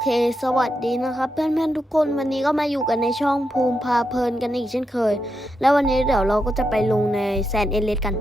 เค สวัสดีนะครับ เพื่อนๆทุกคนวันนี้ก็มาอยู่กันในช่องภูมิพาเพลินกันอีกเช่นเคย แล้ววันนี้เดี๋ยวเราก็จะไปลงในแซนเอเลสกัน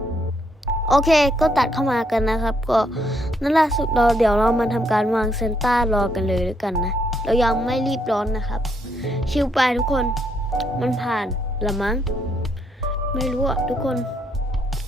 โอเค ก็ตัดเข้ามากันนะครับ ก็นั่นล่าสุดเราเดี๋ยวเรามาทำการวางเซนต้ารอกันเลยด้วยกันนะ เรายังไม่รีบร้อนนะครับ ชิวไปทุกคนมันผ่านละมั้งไม่รู้อะทุกคน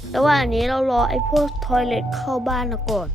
แต่ว่าอันนี้เรารอไอ้พวกทอยเลทเข้าบ้านนะก่อน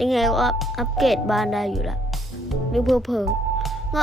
ยังไงก็อัพอัปเกรดบ้านได้อยู่ละ หรือเพอเพอๆก็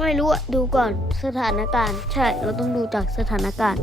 ไม่รู้อะดูก่อนสถานการณ์ ใช่เราต้องดูจากสถานการณ์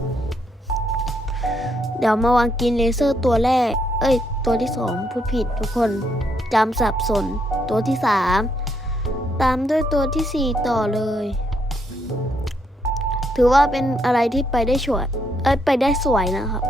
เดี๋ยวมาวางกินเลเซอร์ตัวแรก เอ้ย ตัวที่สองพูดผิดทุกคนจำสับสน ตัวที่สามตามด้วยตัวที่สี่ต่อเลย ถือว่าเป็นอะไรที่ไปได้สวยเอ้ยไปได้สวยนะครับ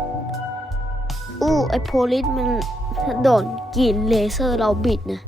อู้ไอโพลิสมันโดนกินเลเซอร์เราบิดนะ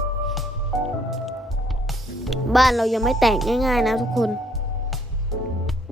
บ้านเรายังไม่แต่งง่ายๆนะทุกคน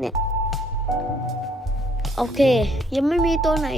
เนี่ย โอเค ยังไม่มีตัวไหน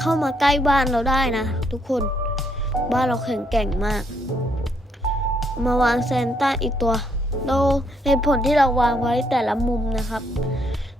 เข้ามาใกล้บ้านเราได้นะ ทุกคน บ้านเราแข็งแกร่งมาก มาวางแซนต้าอีกตัวเราเหตุผลที่เราวางไว้แต่ละมุมนะครับ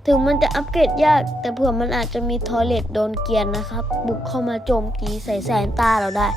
ถึงมันจะอัปเกรดยาก แต่เผื่อมันอาจจะมีทอเลตโดนเกียนนะครับ บุกเข้ามาโจมตีใส่แซนต้าเราได้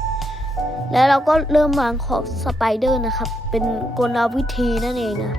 แล้วเราก็เริ่มวางของสไปเดอร์นะครับ เป็นกลวิธีนั่นเองนะ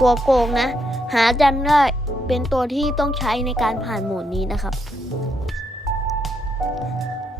ตัวโกงนะ หาจันได้เป็นตัวที่ต้องใช้ในการผ่านโหมดนี้นะครับ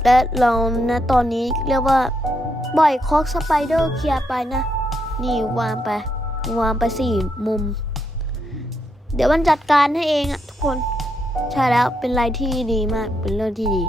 และเรานะตอนนี้เรียกว่าบ่อยคอกสไปเดอร์เคลียร์ไปนะ นี่วางไป วางไปสี่มุม เดี๋ยวมันจัดการให้เองอะทุกคน ใช่แล้วเป็นอะไรที่ดีมากเป็นเรื่องที่ดี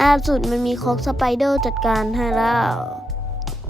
ล่าสุดมันมีคอกสไปเดอร์จัดการให้แล้ว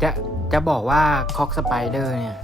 จะจะบอกว่าคอกสไปเดอร์เนี่ย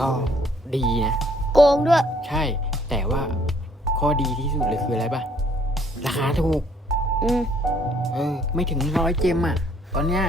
ก็ดีนะ โกงด้วย ใช่ แต่ว่าข้อดีที่สุดเลยคืออะไรปะราคาถูก อืมเออ ไม่ถึงร้อยเจมอะ ตอนเนี้ย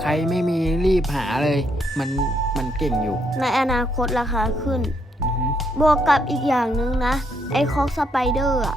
ใครไม่มีรีบหาเลย มันมันเก่งอยู่ ในอนาคตราคาขึ้น อือฮึบวกกับอีกอย่างหนึ่งนะ ไอ้คอกสไปเดอร์อะ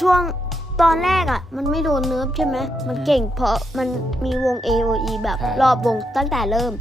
ช่วง ตอนแรกอะมันไม่โดนเนิร์ฟใช่ไหมมันเก่งเพราะมันมีวง AOE แบบรอบวงตั้งแต่เริ่ม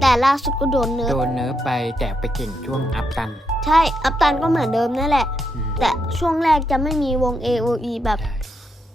แต่ล่าสุดก็โดนเนิร์ฟโดนเนิร์ฟไปแต่ไปเก่งช่วงอัพตันใช่ อัพตันก็เหมือนเดิมนั่นแหละ อืมแต่ช่วงแรกจะไม่มีวง AOE แบบใช่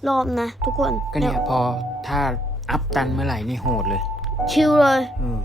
รอบนะ ทุกคนก็เนี่ยพอถ้าอัพตันเมื่อไหร่นี่โหดเลยชิลเลย อืม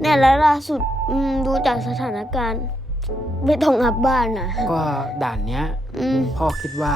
เนี่ยแล้วล่าสุดอืมดูจากสถานการณ์ ไม่ต้องอัพบ้านนะ ก็ด่านเนี้ยอืม พ่อคิดว่า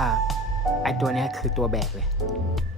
ไอตัวเนี้ยคือตัวแบกเลย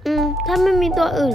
อืม ถ้าไม่มีตัวอื่น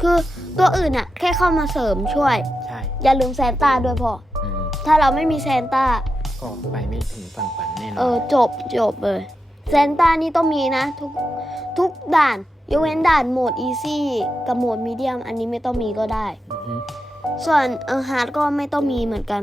คือตัวอื่นอะแค่เข้ามาเสริมช่วย ใช่อย่าลืมแซนต้าด้วยพอ อืมถ้าเราไม่มีแซนต้า ก็ไปไม่ถึงฝั่งฝันแน่นอนเออจบจบเลยแซนต้านี่ต้องมีนะ ทุกทุกด่านยกเว้นด่านโหมดอีซี่กับโหมดมีเดียม อันนี้ไม่ต้องมีก็ได้ อฮึส่วนเออฮาร์ดก็ไม่ต้องมีเหมือนกัน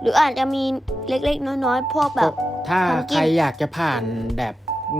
หรืออาจจะมีเล็กๆ น้อยๆพวกแบบ ถ้าทำกิน ใครอยากจะผ่านแบบ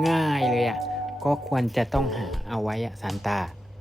ง่ายเลยอะ ก็ควรจะต้องหาเอาไว้อะซานตา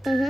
อือฮึ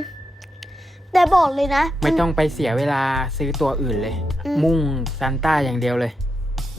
แต่บอกเลยนะไม่ต้องไปเสียเวลาซื้อตัวอื่นเลยอืมมุ่งซานต้าอย่างเดียวเลย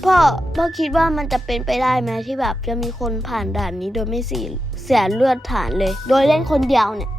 พ่อพ่อคิดว่ามันจะเป็นไปได้ไหมที่แบบจะมีคนผ่านด่านนี้โดยไม่เสียเสียเลือดฐานเลย โดยเล่นคนเดียวเนี่ย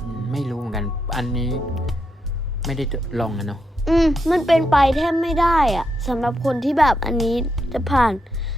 อืมไม่รู้เหมือนกัน อันนี้ ไม่ได้ลองอะเนาะอืมมันเป็นไปแทบไม่ได้อะสำหรับคนที่แบบอันนี้ จะผ่าน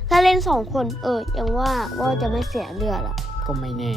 ถ้าเล่นสองคนเออยังว่าว่าจะไม่เสียเลือดอะก็ไม่แน่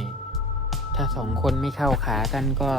ถ้าสองคนไม่เข้าขากันก็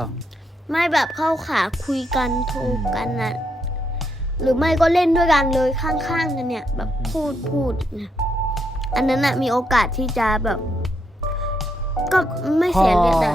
ไม่แบบเข้าขาคุยกันโทรกันนะหรือไม่ก็เล่นด้วยกันเลยข้างๆกันเนี่ย แบบพูดพูดเนี่ยอันนั้นอะมีโอกาสที่จะแบบ ก็ไม่พ่อเสียเลือดอะ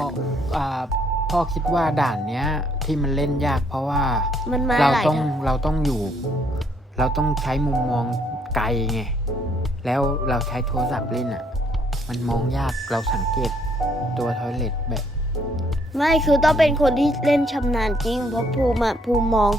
อ่าพ่อคิดว่าด่านเนี้ย ที่มันเล่นยากเพราะว่ามันมาเราหลายต้องทางเราต้องอยู่ เราต้องใช้มุมมอง ไกลไง แล้วเราใช้โทรศัพท์เล่นอะ มันมองยากเราสังเกตตัวทอยเล็ตแบบ ไม่คือต้องเป็นคนที่เล่นชำนาญจริง เพราะภูมิอะภูมิมอง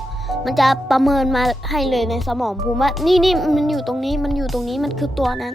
มันจะประเมินมาให้เลยในสมองภูมิว่านี่นี่มันอยู่ตรงนี้มันอยู่ตรงนี้มันคือตัวนั้น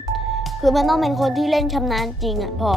คือมันต้องเป็นคนที่เล่นชำนาญจริงอะพอ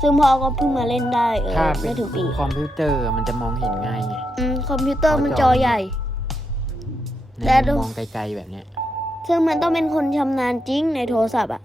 ซึ่งพ่อก็เพิ่งมาเล่นได้เออถ้าเป็ไม่นถึงปีคอมพิวเตอร์มันจะมองเห็นง่ายไงอืมคอมพิวเตอร์มันจจออใหญ่ในแล้วดูมุมมองไกลๆแบบเนี้ย ซึ่งมันต้องเป็นคนชำนาญจริงในโทรศัพท์อะ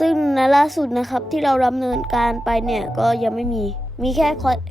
ซึ่งในล่าสุดนะครับที่เราดำเนินการไปเนี่ยก็ยังไม่มี มีแค่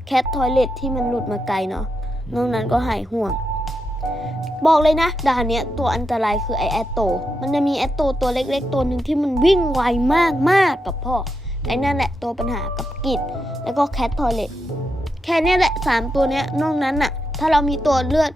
แคททอยเลทที่มันหลุดมาไกลเนาะนอกนั้นก็หายห่วง บอกเลยนะด่านเนี้ยตัวอันตรายคือไอแอตโต มันจะมีแอตโตตัวเล็ก ๆ ตัวหนึ่งที่มันวิ่งไวมากมากกับพ่อ ไอ้นั่นแหละตัวปัญหากับกิจแล้วก็แคททอยเลตแค่เนี้ยแหละสามตัวเนี้ยนอกนั้นน่ะถ้าเรามีตัวเลือด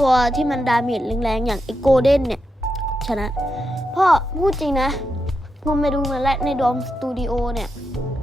ตัวที่มันดาเมจแรงๆอย่างไอโกเด้นเนี่ย ชนะ พ่อพูดจริงนะผมไปดูมาแล้วในดอมสตูดิโอเนี่ย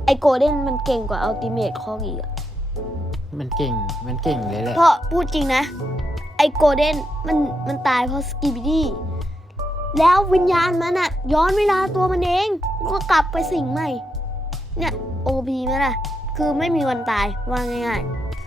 ไอโกลเด้นมันเก่งกว่าอัลติเมทคองอีกอะมันเก่ง มันเก่งเลยแหละเพราะพูดจริงนะ ไอโกลเด้นมันมันตายเพราะสกิบิดี้แล้ววิญญาณมันอะย้อนเวลาตัวมันเองก็กลับไปสิงใหม่ เนี่ยโอบีไหมล่ะคือไม่มีวันตายว่าง่าย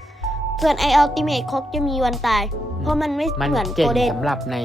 ๆส่วนไออัลติเมทคอกจะมีวันตาย เพราะมันไม่มันเหมือนเก่โกงลเด้นสำหรับใน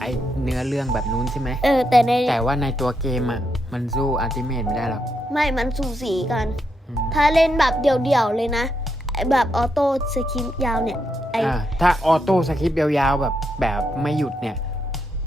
ไอเนื้อเรื่องแบบนู้นใช่ไหม เออ แต่ในแต่ว่าในตัวเกมอะ มันสู้อัลติเมทไม่ได้หรอก ไม่มันสูสีกัน อืม ถ้าเล่นแบบเดี่ยวๆเลยนะไอแบบออโต้สคิปยาวเนี่ย ไออ่าถ้าออโต้สคริปต์ยาวๆแบบแบบไม่หยุดเนี่ย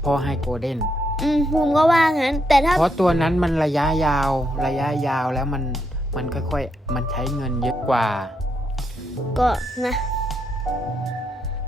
พ่อให้โกลเด้น อืมภูมิก็ว่างั้น แต่ถ้าเพราะตัวนั้นมันระยะยาวระยะยาวแล้วมันมันค่อยๆ มันใช้เงินเยอะกว่า ก็นะ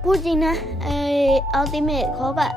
พูดจริงนะ ไออัลติเมทเขาอะ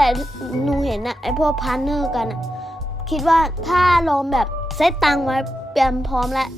แต่หนูเห็นอะไอพวกพาร์เนอร์กันอะคิดว่าถ้าลองแบบเซตตังค์ไว้เตรียมพร้อมแล้ว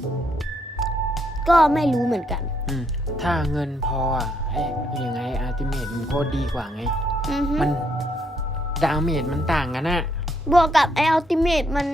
ก็ไม่รู้เหมือนกัน อืมถ้าเงินพออะไอ้ยังไงอัลติเมทมันโคตรดีกว่าไง อือฮึมันดาเมจมันต่างกันอะบวกกับไออัลติเมทมัน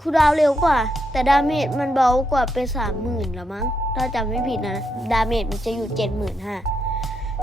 คูลดาวน์เร็วกว่า แต่ดาเมจมันเบากว่าไปสามหมื่นละมั้งถ้าจำไม่ผิดนะ ดาเมจมันจะอยู่เจ็ดหมื่นห้า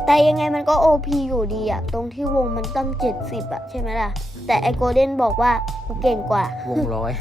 แต่ยังไงมันก็โอพีอยู่ดีอะตรงที่วงมันตั้งเจ็ดสิบอะใช่ไหมล่ะ แต่ไอโกลเด้นบอกว่ากูเก่งกว่า วงร้อย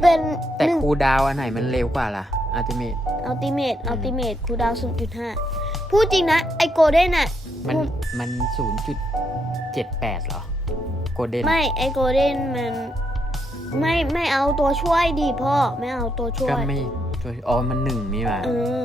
เป็นแต่หนึ่ง คูลดาวน์อันไหนมันเร็วกว่าล่ะอัลติเมท อัลติเมทอัลติเมทคูลดาวศูนย์จุดห้าพูดจริงนะ ไอโกลเด้นอะมันอืมมันศูนย์จุดเจ็ดแปดเหรอโกลเด้นไม่ ไอโกลเด้นมันไม่ไม่เอาตัวช่วยดีพ่อ ไม่เอาตัวช่วก็ย ไม่ช่วยอ๋อมันหนึ่งนี่หว่า เออ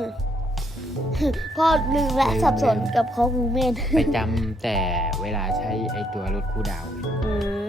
พ่อลืมและลืมสับสนลืมกับคอมูเมนไปจำแต่เวลาใช้ไอตัวลดคูลดาวน์อืม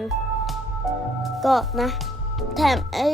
ก็นะ แถมไอ้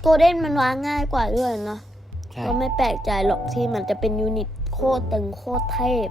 โกลเด้นมันวางง่ายกว่าด้วยเนาะใช่ก็ไม่แปลกใจหรอกที่มันจะเป็นยูนิตโคตรตึงโคตรเทพ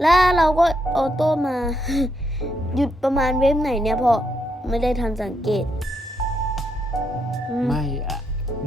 แล้วเราก็ออโต้มา หยุดประมาณเว็บไหนเนี่ยพอไม่ได้ทันสังเกตอืมไม่อะ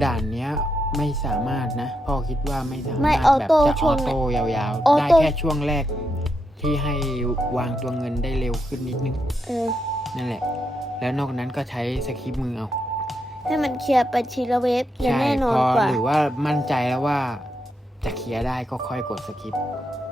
ด่านเนี้ย ไม่สามารถนะพ่อคิดว่าไม่สามารถไม่แบบออโต้จะช่อวองไหนโต้ยาวออๆได้โต้ แค่ช่วงแรก ที่ให้วางตัวเงินได้เร็วขึ้นนิดนึง เออ นั่นแหละ แล้วนอกนั้นก็ใช้สคริปต์มือเอาให้มันเคลียร์ไปทีละเว็บจะใช่แน่นอนพอกว่า หรือว่ามั่นใจแล้วว่า จะเคลียร์ได้ก็ค่อยกดสคริปต์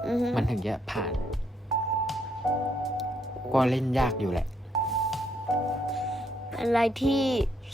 อือฮึมันถึงจะผ่าน ก็เล่นยากอยู่แหละ อะไรที่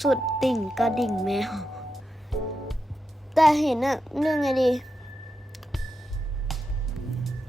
สุดติ่งกระดิ่งแมว แต่เห็นอะเรื่องไงดี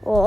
โอ้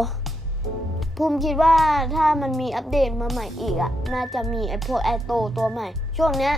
ภูมิคิดว่าถ้ามันมีอัปเดตมาใหม่อีกอะน่าจะมีไอพวกแอโตตัวใหม่ ช่วงเนี้ย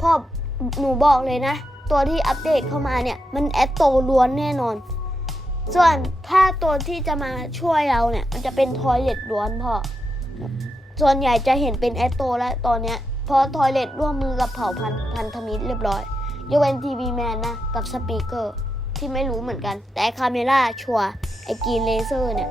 พ่อหนูบอกเลยนะ ตัวที่อัปเดตเข้ามาเนี่ย มันแอตโตล้วนแน่นอน ส่วนถ้าตัวที่จะมาช่วยเราเนี่ย มันจะเป็นทอยเล็ตล้วนพ่อ ส่วนใหญ่จะเห็นเป็นแอตโตแล้วตอนเนี้ยเพราะทอยเล็ตร่วมมือกับเผ่าพันธุ์พันธมิตรเรียบร้อย ยกเว้นทีวีแมนนะ กับสปีกเกอร์ที่ไม่รู้เหมือนกัน แต่คาเมล่าชัวร์ไอกรีนเลเซอร์เนี่ย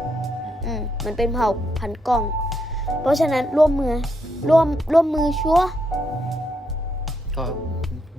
อืมมันเป็นเผ่าพันธุ์กล้อง เพราะฉะนั้นร่วมมือร่วมร่วมมือชัวร์ก็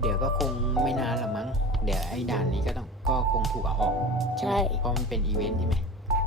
เดี๋ยวก็คงไม่นานหรอกมั้ง เดี๋ยวไอ้ด่านนี้ก็ต้องก็คงถูกเอาออกไหมใช่เพราะมันเป็นอีเวนต์ใช่ไหม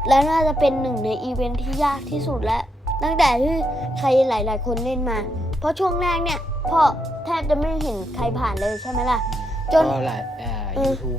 และน่าจะเป็นหนึ่งในอีเวนท์ที่ยากที่สุดแล้ว ตั้งแต่ที่ใครหลาย ๆ คนเล่นมา เพราะช่วงแรกเนี่ยพ่อแทบจะไม่เห็นใครผ่านเลยใช่ไหมล่ะ จน ก็หลายอ่าเออ ยูทูบ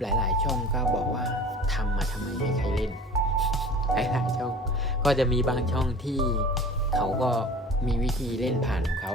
หลาย ๆ ช่องก็บอกว่าทำมาทำไมให้ใครเล่น หลายๆช่อง ก็จะมีบางช่องที่เขาก็มีวิธีเล่นผ่านของเขา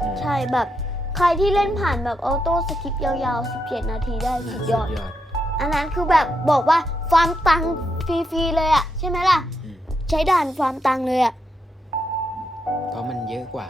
อืมใช่แบบใครที่เล่นผ่านแบบออโต้สคริปต์ยาวๆ 17 นาทีได้สุดยอดสุดยอดอันนั้นคือแบบบอกว่าฟาร์มตังค์ฟรีๆเลยอะใช่ไหมล่ะ อืมใช้ด่านฟาร์มตังค์เลยอะเพราะมันเยอะกว่า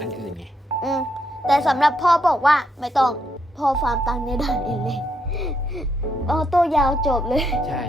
อันอื่นไง อืมแต่สำหรับพ่อบอกว่าไม่ต้อง พ่อฟาร์มตังค์ในด่านเองเลยออโต้ยาวจบเลย ใช่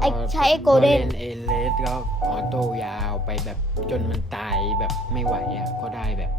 ไอ้พอใช้ไอ้ Golden พอเล่นเอเลสก็ออโต้ยาวไปแบบจนมันตายแบบไม่ไหวอะก็ได้แบบ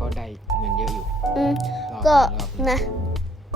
ก็ได้เงินเยอะอยู่อืมรอบก็รอบนะ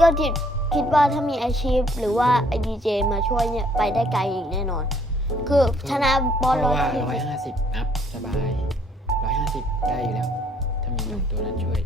ก็คิดคิดว่าถ้ามีอาชีพหรือว่าไอดีเจมาช่วยเนี่ยไปได้ไกลอีกแน่นอน คือชนะบเพอสราะร้อยว่าสี่ร้อยสิบห้าสิบอัพสบายร้อยห้าสิบได้อยู่แล้ว ถ้ามีหนึ่งตัวนั้นช่วย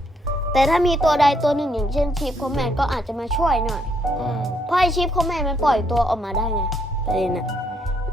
แต่ถ้ามีตัวใดตัวหนึ่งอย่างเช่นชิปคอมแมนก็อาจจะมาช่วยหน่อยก็เพราะไอชิปคอมแมนมันปล่อยตัวออกมาได้ไงประเด็นอะ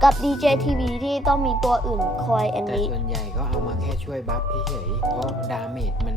กับ DJ TV ที่ต้องมีตัวอื่นคอยอันแต่นี้ ส่วนใหญ่ก็เอามาแค่ช่วยบัฟเฉยๆเพราะดาเมจมัน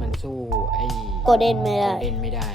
มันสู้ไอ้โกลเด้นไม่ได้โกลเด้นไม่ได้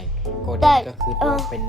โกลแต่เด้นก็คือตัวเออเป็น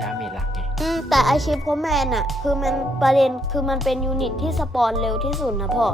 ดาเมจหลักไงอืมแต่ไอชิปคอมแมนอะคือมันประเด็นคือมันเป็นยูนิตที่สปอนเร็วที่สุดนะพ่อ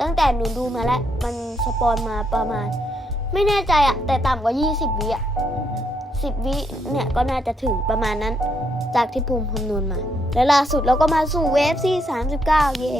ตั้งแต่หนูดูมาแล้วมันสปอนมาประมาณ ไม่แน่ใจอะแต่ต่ำกว่า 20 วิอะ10 วิเนี่ยก็น่าจะถึงประมาณนั้น จากที่ภูมิคำนวณมา และล่าสุดเราก็มาสู่เวฟที่39 เย้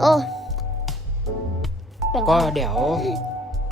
โอ้เป็นก็ไงเดี๋ยว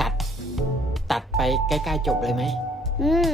ตัดตัดไปใกล้ๆจบเลยไหม อืม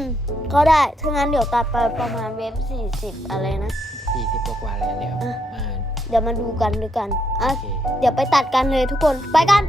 ก็ได้ ถ้างั้นเดี๋ยวตัดไปประมาณเวฟ40อะไรนะสี่สิบกว่าๆแล้วเดี๋ยวอะมาเดี๋ยวมาดูกันด้วยกันอะโอเคเดี๋ยวไปตัดกันเลยทุกคน ไปกัน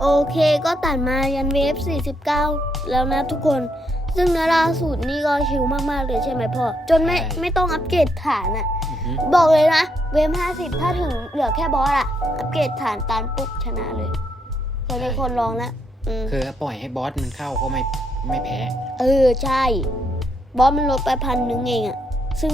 โอเคก็ตัดมายันเวฟ 49 แล้วนะทุกคน ซึ่งเนื้อล่าสุดนี่ก็ชิลมาก ๆ เลยใช่ไหมพ่อ จนไม่ไม่ต้องอัปเกรดฐานอะอือฮึบอกเลยนะ เวฟ 50 ถ้าถึงเหลือแค่บอสอะอัปเกรดฐานตานปุ๊บชนะเลยเคยมีคนลองแล้วอืมคือปล่อยให้บอสมันเข้าก็ไม่ไม่แพ้ เออใช่ บอสมันลดไปพันหนึงเองอะซึ่ง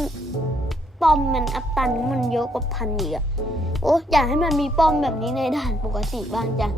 ป้อมมันอัพตันมันเยอะกว่าพันอีกอะโอ้อยากให้มันมีป้อมแบบนี้ในด่านปกติบ้างจัง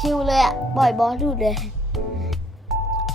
ชิลเลยอะปล่อยบอสดูดเลย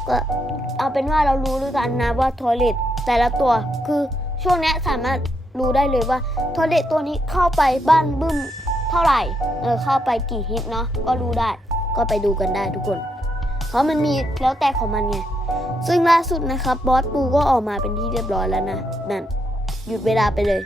ก็เอาเป็นว่าเรารู้ด้วยกันนะว่าทอเลตแต่ละตัวคือช่วงนี้สามารถรู้ได้เลยว่าทอเลตตัวนี้เข้าไปบ้านบึ้มเท่าไหร่เออเข้าไปกี่ฮิตเนาะก็รู้ได้ก็ไปดูกันได้ทุกคน เพราะมันมีแล้วแต่ของมันไงซึ่งล่าสุดนะครับบอสปูก็ออกมาเป็นที่เรียบร้อยแล้วนะนั่น หยุดเวลาไปเลย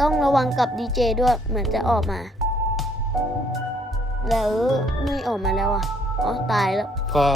ต้องระวังกับดีเจด้วยเหมือนจะออกมา แล้วไม่ออกมาแล้วอะอ๋อตายแล้ว ก็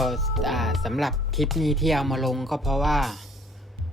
อ่าสำหรับคลิปนี้ที่เอามาลงก็เพราะว่า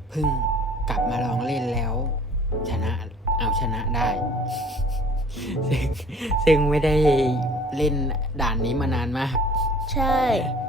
เพิ่งกลับมาลองเล่นแล้ว ชนะเอาชนะได้ซึ่งซึ่งไม่ได้เล่นด่านนี้มานานมาก ใช่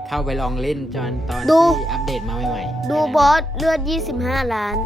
เข้าไปลองเล่นจนตอนดูที่อัปเดตมาใหม่ๆ ดูแค่นั้นบอสเลือด 25 ล้าน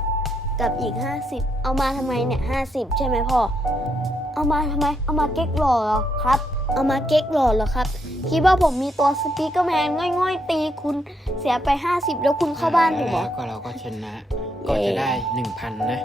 กับอีก 50 เอามาทำไมเนี่ย50 ใช่ไหมพ่อ เอามาทำไม เอามาเก๊กหล่อเหรอครับ เอามาเก๊กหล่อเหรอครับ คิดว่าผมมีตัวสปีกเกอร์แมนง่อยๆ ตีคุณเสียไป 50 แล้วคุณเข้าบ้านผมเหรอแล้วก็เราก็ชนะ ก็จะได้หนึ่งพันนะ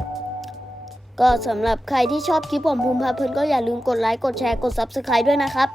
ก็สำหรับใครที่ชอบคลิปผมภูมิพาเพลินก็อย่าลืมกดไลค์ กดแชร์ กด Subscribe ด้วยนะครับ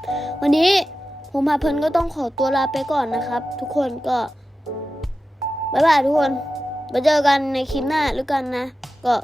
วันนี้ภูมิพาเพลินก็ต้องขอตัวลาไปก่อนนะครับ ทุกคนก็บ๊ายบายทุกคน มาเจอกันในคลิปหน้าหรือกันนะ ก็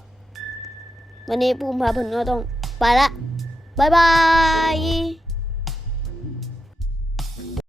วันนี้ภูมิพาเพลินก็ต้องไปละบ๊ายบาย